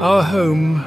Our home,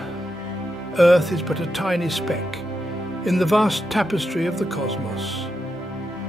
Earth, is but a tiny speck in the vast tapestry of the cosmos.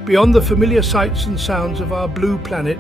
Beyond the familiar sights and sounds of our blue planet,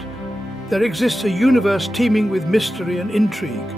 there exists a universe teeming with mystery and intrigue.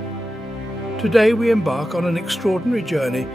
Today we embark on an extraordinary journey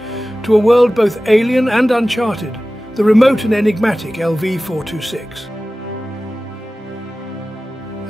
to a world both alien and uncharted, the remote and enigmatic LV-426.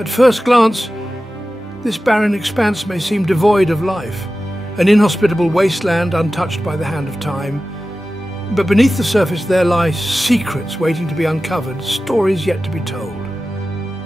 At first glance, this barren expanse may seem devoid of life, an inhospitable wasteland untouched by the hand of time, but beneath the surface there lie secrets waiting to be uncovered, stories yet to be told.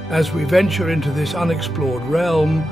As we venture into this unexplored realm,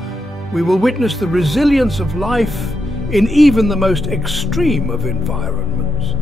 we will witness the resilience of life in even the most extreme of environments.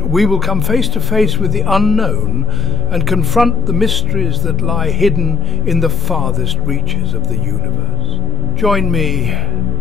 We will come face to face with the unknown and confront the mysteries that lie hidden in the farthest reaches of the universe. Join me,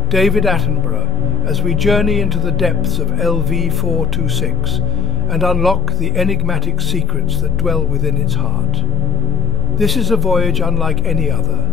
David Attenborough, as we journey into the depths of LV426 and unlock the enigmatic secrets that dwell within its heart. This is a voyage unlike any other,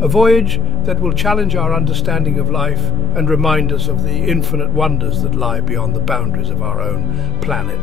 a voyage that will challenge our understanding of life and remind us of the infinite wonders that lie beyond the boundaries of our own planet.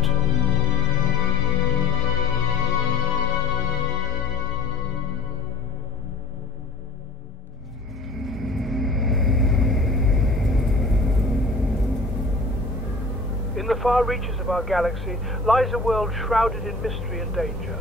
Far reaches of our galaxy lies a world shrouded in mystery and danger,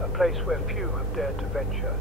a place where few have dared to venture,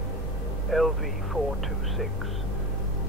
LV-426.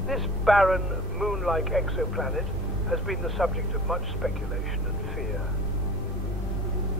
This barren, moon-like exoplanet has been the subject of much speculation and fear.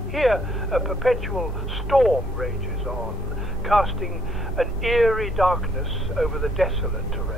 Here, a perpetual storm rages on, casting an eerie darkness over the desolate terrain.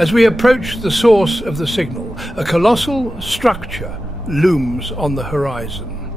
As we approach the source of the signal, a colossal structure looms on the horizon.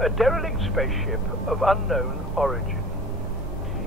A derelict spaceship of unknown origin.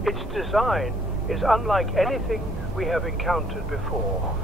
Its design is unlike anything we have encountered before,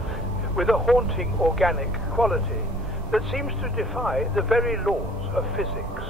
with a haunting organic quality that seems to defy the very laws of physics.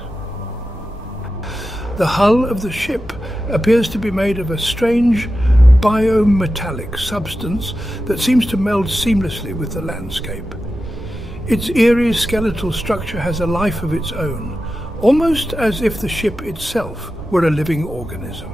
The hull of the ship appears to be made of a strange biometallic substance that seems to meld seamlessly with the landscape. Its eerie skeletal structure has a life of its own, almost as if the ship itself were a living organism.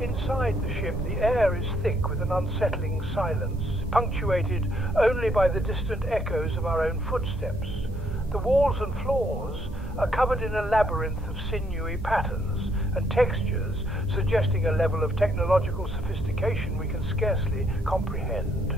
Inside the ship, the air is thick with an unsettling silence, punctuated only by the distant echoes of our own footsteps. The walls and floors are covered in a labyrinth of sinewy patterns and textures, suggesting a level of technological sophistication we can scarcely comprehend.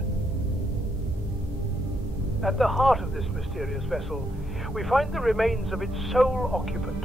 At the heart of this mysterious vessel, we find the remains of its sole occupant,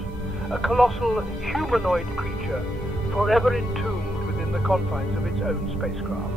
a colossal humanoid creature forever entombed within the confines of its own spacecraft.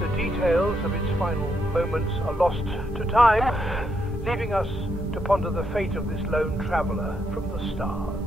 The details of its final moments are lost to time, leaving us to ponder the fate of this lone traveller from the stars.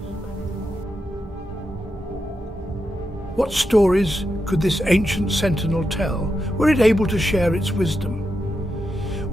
What stories could this ancient sentinel tell were it able to share its wisdom?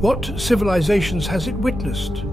What civilizations has it witnessed?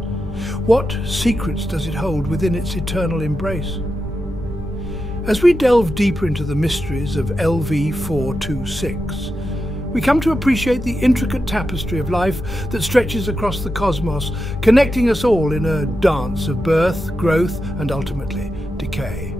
What secrets does it hold within its eternal embrace? As we delve deeper into the mysteries of LV 426, we come to appreciate the intricate tapestry of life that stretches across the cosmos, connecting us all in a dance of birth, growth, and ultimately decay.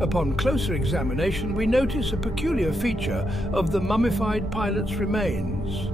Upon closer examination, we notice a peculiar feature of the mummified pilot's remains.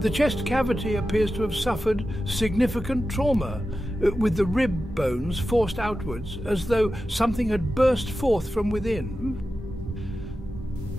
The chest cavity appears to have suffered significant trauma, uh, with the rib bones forced outwards as though something had burst forth from within.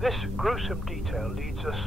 This gruesome detail leads us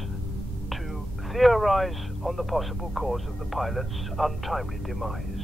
to theorize on the possible cause of the pilot's untimely demise.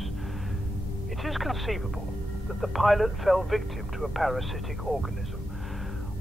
It is conceivable that the pilot fell victim to a parasitic organism,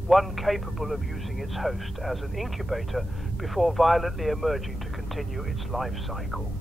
one capable of using its host as an incubator before violently emerging to continue its life cycle.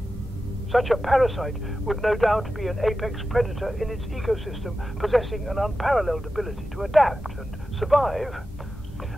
Such a parasite would no doubt be an apex predator in its ecosystem, possessing an unparalleled ability to adapt and survive.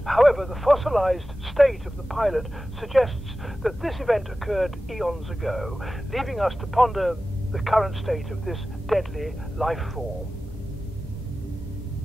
However, the fossilized state of the pilot suggests that this event occurred eons ago, leaving us to ponder the current state of this deadly life form.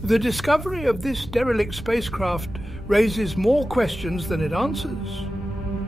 The discovery of this derelict spacecraft raises more questions than it answers.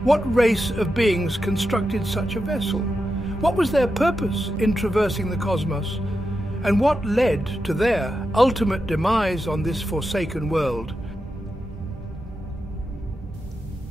What race of beings constructed such a vessel? What was their purpose in traversing the cosmos? And what led to their ultimate demise on this forsaken world?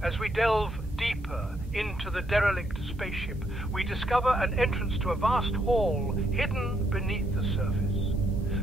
As we delve deeper into the derelict spaceship, we discover an entrance to a vast hall hidden beneath the surface.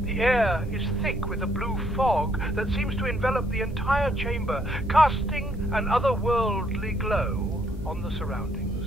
The air is thick with a blue fog that seems to envelop the entire chamber, casting an otherworldly glow on the surroundings.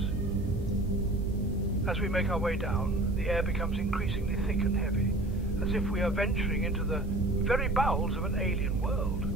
As we make our way down, the air becomes increasingly thick and heavy, as if we are venturing into the very bowels of an alien world.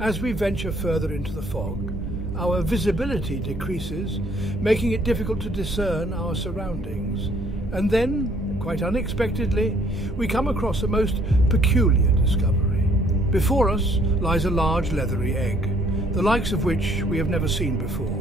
As we venture further into the fog, our visibility decreases, making it difficult to discern our surroundings. And then, quite unexpectedly, we come across a most peculiar discovery. Before us lies a large leathery egg, the likes of which we have never seen before.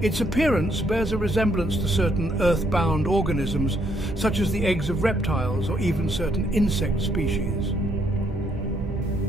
Its appearance bears a resemblance to certain earth-bound organisms, such as the eggs of reptiles or even certain insect species.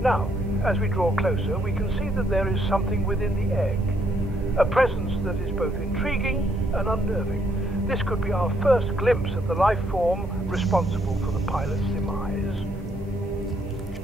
Now, as we draw closer, we can see that there is something within the egg, a presence that is both intriguing and unnerving. This could be our first glimpse of the life form responsible for the pilot's demise.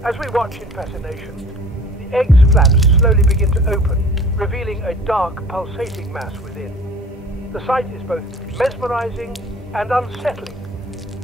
As we watch in fascination, the egg's flaps slowly begin to open, revealing a dark, pulsating mass within. The sight is both mesmerizing and unsettling,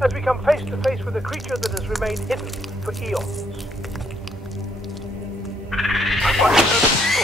as we come face to face with a creature that has remained hidden for eons.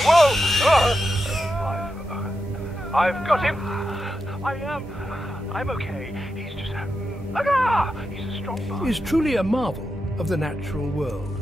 Whoa! Oh. I've got him. I am. I'm okay. He's just. Ah! He's a strong man. Is truly a marvel of the natural world.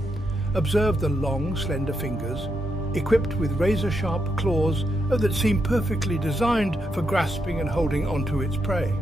Observe the long, slender fingers, equipped with razor sharp claws that seem perfectly designed for grasping and holding onto its prey.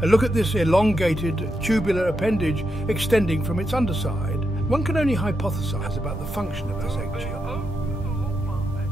And look at this elongated tubular appendage extending from its underside. One can only hypothesize about the function of this egg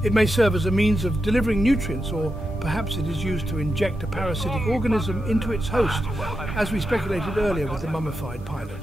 It may serve as a means of delivering nutrients or Perhaps it is used to inject a parasitic organism into its host, as we speculated earlier with the mummified pilot.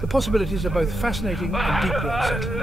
The possibilities are both fascinating and deeply unsettling.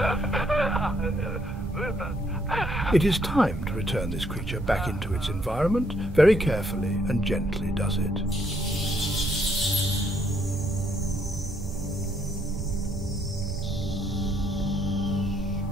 It is time to return this creature back into its environment. Very carefully and gently does it.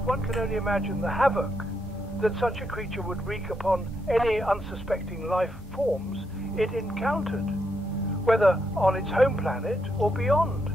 One can only imagine the havoc that such a creature would wreak upon any unsuspecting life forms it encountered, whether on its home planet or beyond.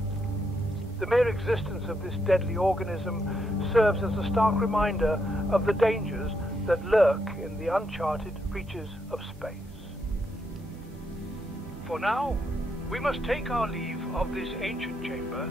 The mere existence of this deadly organism serves as a stark reminder of the dangers that lurk in the uncharted reaches of space. For now, we must take our leave of this ancient chamber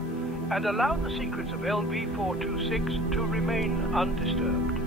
and allow the secrets of LV-426 to remain undisturbed.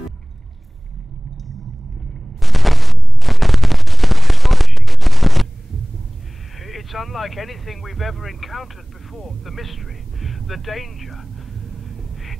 It's unlike anything we've ever encountered before. The mystery, the danger.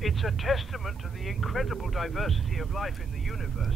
It's a testament to the incredible diversity of life in the universe.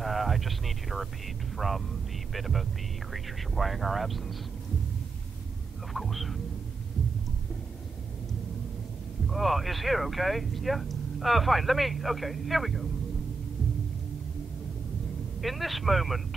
Uh, I just need you to repeat from the bit about the creatures requiring our absence. Of course. Oh, is here okay? Yeah? Uh, fine, let me... Okay, here we go. In this moment,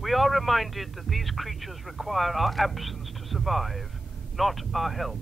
we are reminded that these creatures require our absence to survive, not our help.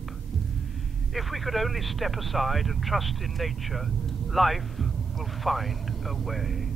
If we could only step aside and trust in nature, life will find a way.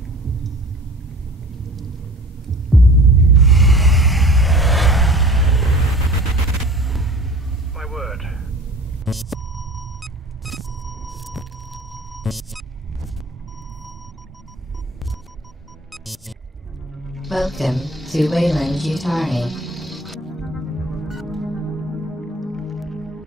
Welcome to Weyland Yutani.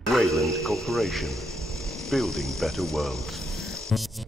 Weyland Corporation. Building better worlds.